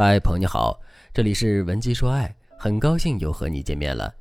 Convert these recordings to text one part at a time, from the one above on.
嗨，朋友你好，这里是文姬说爱，很高兴又和你见面了。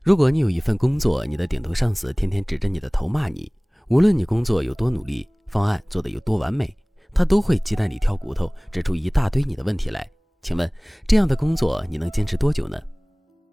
如果你有一份工作，你的顶头上司天天指着你的头骂你，无论你工作有多努力，方案做得有多完美，他都会鸡蛋里挑骨头，指出一大堆你的问题来。请问这样的工作你能坚持多久呢？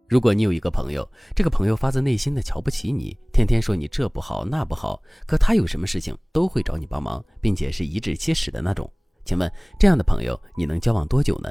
如果你有一个朋友，这个朋友发自内心的瞧不起你，天天说你这不好那不好，可他有什么事情都会找你帮忙，并且是颐指气使的那种。请问这样的朋友你能交往多久呢？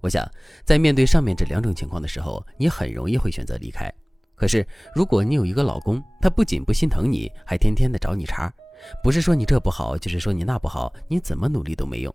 我想，在面对上面这两种情况的时候，你很容易会选择离开。可是，如果你有一个老公，他不仅不心疼你，还天天的找你茬，不是说你这不好，就是说你那不好，你怎么努力都没用。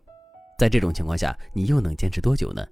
在这种情况下，你又能坚持多久呢？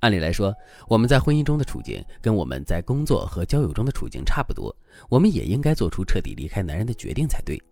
按理来说，我们在婚姻中的处境跟我们在工作和交友中的处境差不多，我们也应该做出彻底离开男人的决定才对。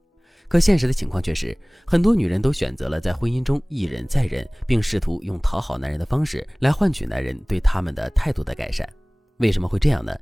可现实的情况却是，很多女人都选择了在婚姻中一忍再忍，并试图用讨好男人的方式来换取男人对他们的态度的改善。为什么会这样呢？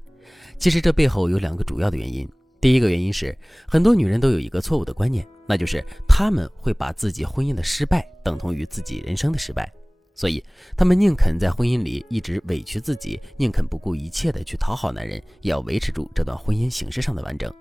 其实这背后有两个主要的原因。第一个原因是，很多女人都有一个错误的观念，那就是她们会把自己婚姻的失败等同于自己人生的失败，所以她们宁肯在婚姻里一直委屈自己，宁肯不顾一切的去讨好男人，也要维持住这段婚姻形式上的完整。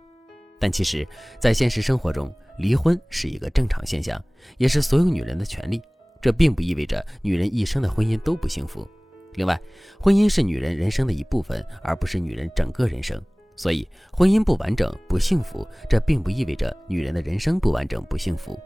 但其实，在现实生活中，离婚是一个正常现象，也是所有女人的权利。这并不意味着女人一生的婚姻都不幸福。另外，婚姻是女人人生的一部分，而不是女人整个人生。所以，婚姻不完整、不幸福，这并不意味着女人的人生不完整、不幸福。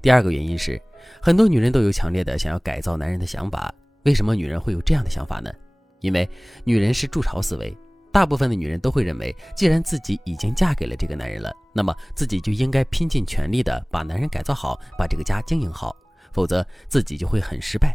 第二个原因是，很多女人都有强烈的想要改造男人的想法。为什么女人会有这样的想法呢？因为女人是筑巢思维。大部分的女人都会认为，既然自己已经嫁给了这个男人了，那么自己就应该拼尽全力的把男人改造好，把这个家经营好，否则自己就会很失败。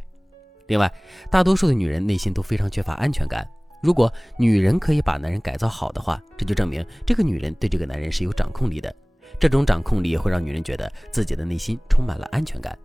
另外，大多数的女人内心都非常缺乏安全感。如果女人可以把男人改造好的话，这就证明这个女人对这个男人是有掌控力的。这种掌控力会让女人觉得自己的内心充满了安全感。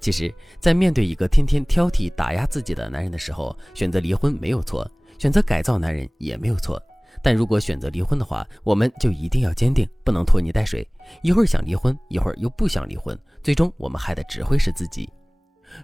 其实，在面对一个天天挑剔打压自己的男人的时候，选择离婚没有错。选择改造男人也没有错，但如果选择离婚的话，我们就一定要坚定，不能拖泥带水。一会儿想离婚，一会儿又不想离婚，最终我们害的只会是自己。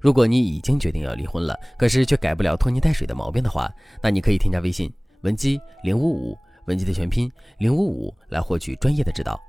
如果你已经决定要离婚了，可是却改不了拖泥带水的毛病的话，那你可以添加微信文姬零五五，文姬的全拼零五五，来获取专业的指导。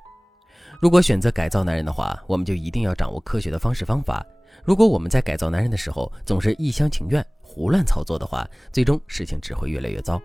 如果选择改造男人的话，我们就一定要掌握科学的方式方法。如果我们在改造男人的时候总是一厢情愿。胡乱操作的话，最终事情只会越来越糟。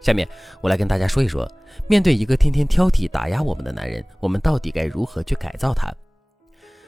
下面我来跟大家说一说，面对一个天天挑剔打压我们的男人，我们到底该如何去改造他？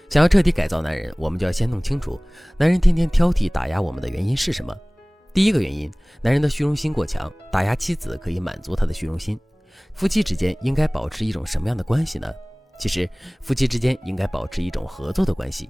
想要彻底改造男人，我们就要先弄清楚，男人天天挑剔打压我们的原因是什么。第一个原因，男人的虚荣心过强，打压妻子可以满足他的虚荣心。夫妻之间应该保持一种什么样的关系呢？其实，夫妻之间应该保持一种合作的关系。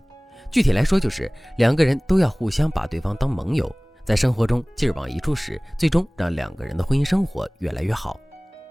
具体来说，就是两个人都要互相把对方当盟友。在生活中劲儿往一处使，最终让两个人的婚姻生活越来越好。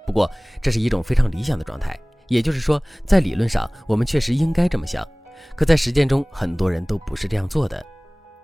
不过，这是一种非常理想的状态，也就是说，在理论上我们确实应该这么想。可在实践中，很多人都不是这样做的。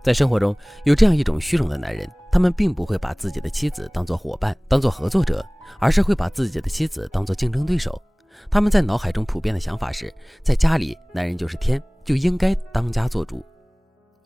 在生活中，有这样一种虚荣的男人，他们并不会把自己的妻子当做伙伴、当做合作者，而是会把自己的妻子当做竞争对手。他们在脑海中普遍的想法是，在家里，男人就是天，就应该当家做主。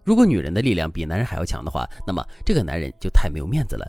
如果女人的力量比男人还要强的话，那么这个男人就太没有面子了。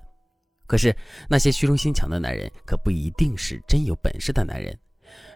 可是那些虚荣心强的男人可不一定是真有本事的男人。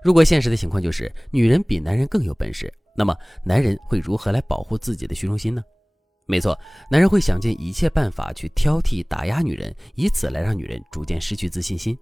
如果现实的情况就是女人比男人更有本事，那么男人会如何来保护自己的虚荣心呢？没错，男人会想尽一切办法去挑剔打压女人，以此来让女人逐渐失去自信心。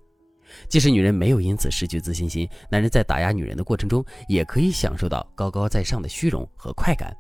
即使女人没有因此失去自信心，男人在打压女人的过程中也可以享受到高高在上的虚荣和快感。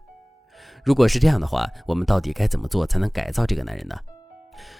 如果是这样的话，我们到底该怎么做才能改造这个男人呢？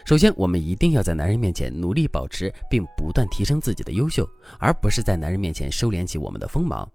首先，我们一定要在男人面前努力保持并不断提升自己的优秀，而不是在男人面前收敛起我们的锋芒。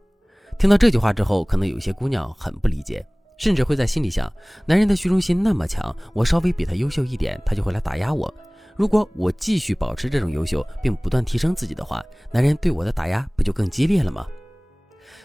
听到这句话之后，可能有些姑娘很不理解，甚至会在心里想：男人的虚荣心那么强，我稍微比他优秀一点，他就会来打压我。如果我继续保持这种优秀，并不断提升自己的话，男人对我的打压不就更激烈了吗？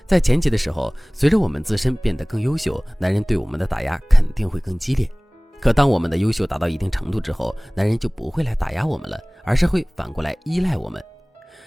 在前期的时候，随着我们自身变得更优秀，男人对我们的打压肯定会更激烈。可当我们的优秀达到一定程度之后，男人就不会来打压我们了，而是会反过来依赖我们。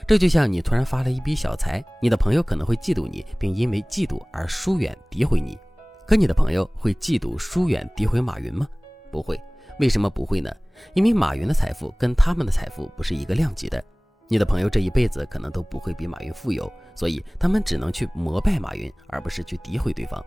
这就像你突然发了一笔小财，你的朋友可能会嫉妒你，并因为嫉妒而疏远诋毁你。可你的朋友会嫉妒疏远诋毁马云吗？不会。为什么不会呢？因为马云的财富跟他们的财富不是一个量级的。你的朋友这一辈子可能都不会比马云富有，所以他们只能去膜拜马云，而不是去诋毁对方。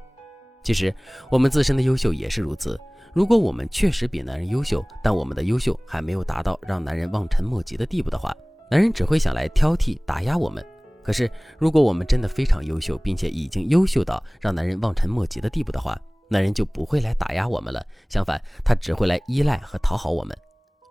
其实我们自身的优秀也是如此。如果我们确实比男人优秀，但我们的优秀还没有达到让男人望尘莫及的地步的话，男人只会想来挑剔、打压我们。可是，如果我们真的非常优秀，并且已经优秀到让男人望尘莫及的地步的话，男人就不会来打压我们了。相反，他只会来依赖和讨好我们。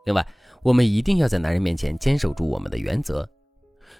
另外，我们一定要在男人面前坚守住我们的原则。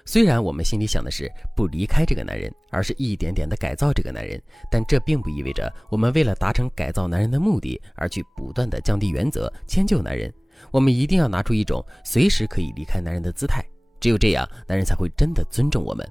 虽然我们心里想的是不离开这个男人，而是一点点的改造这个男人，但这并不意味着我们为了达成改造男人的目的而去不断的降低原则、迁就男人。我们一定要拿出一种随时可以离开男人的姿态。只有这样，男人才会真的尊重我们。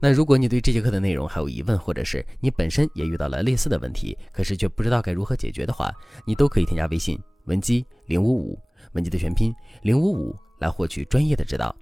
那如果你对这节课的内容还有疑问，或者是你本身也遇到了类似的问题，可是却不知道该如何解决的话，你都可以添加微信文姬零五五，文姬的全拼零五五，来获取专业的指导。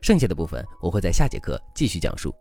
剩下的部分我会在下节课继续讲述。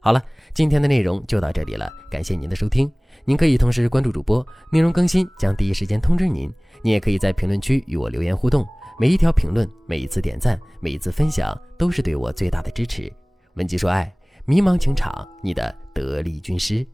好了，今天的内容就到这里了，感谢您的收听。您可以同时关注主播，内容更新将第一时间通知您。您也可以在评论区与我留言互动。每一条评论，每一次点赞，每一次分享，都是对我最大的支持。文姬说爱，迷茫情场，你的得力军师。